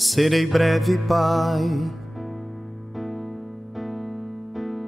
Serei breve, Pai.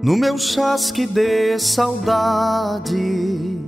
No meu chasque de saudade,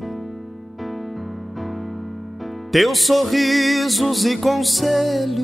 teus sorrisos e conselhos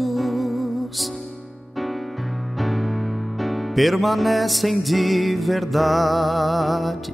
permanecem de verdade.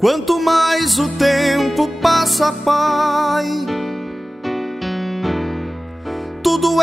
Quanto mais o tempo passa, Pai,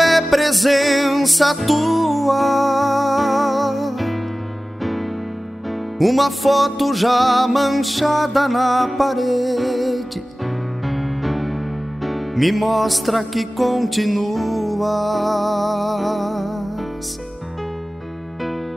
é presença tua. Uma foto já manchada na parede me mostra que continuas.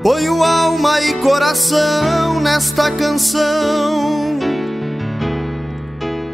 Ponho alma e coração nesta canção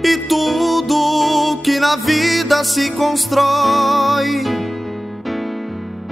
e tudo que na vida se constrói.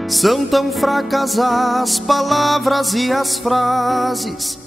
São tão fracas as palavras e as frases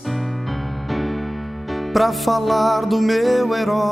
para falar do meu herói.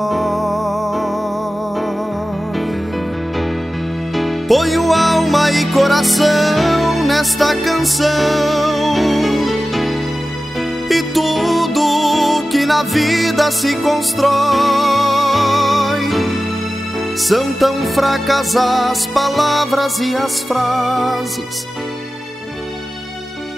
Ponho alma e coração nesta canção e tudo que na vida se constrói. São tão fracas as palavras e as frases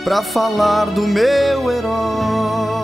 para falar do meu herói.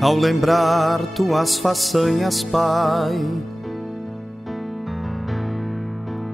ao lembrar tuas façanhas, Pai,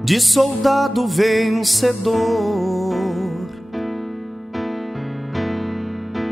de soldado vencedor,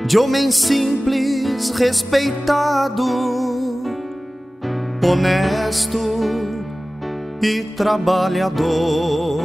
de homem simples, respeitado, honesto e trabalhador.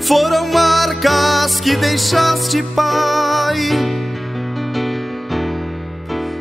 Foram marcas que deixaste, Pai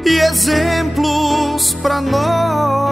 e exemplos para nós.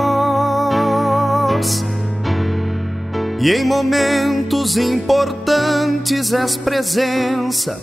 E em momentos importantes és presença,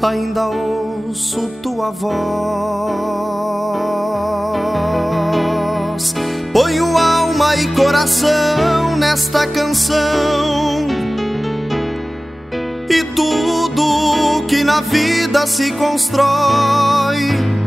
ainda ouço tua voz. Ponho alma e coração nesta canção. E tudo que na vida se constrói.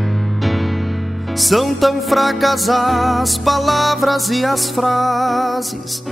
São tão fracas as palavras e as frases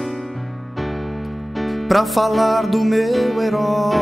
para falar do meu herói.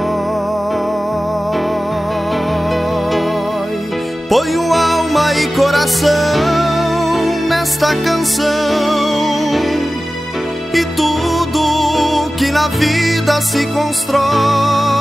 Ponho alma e coração nesta canção e tudo que na vida se constrói.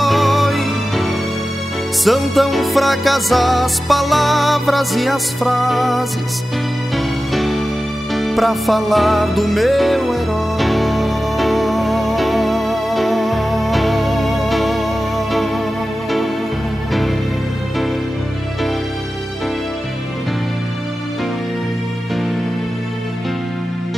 São tão fracas as palavras e as frases para falar do meu herói.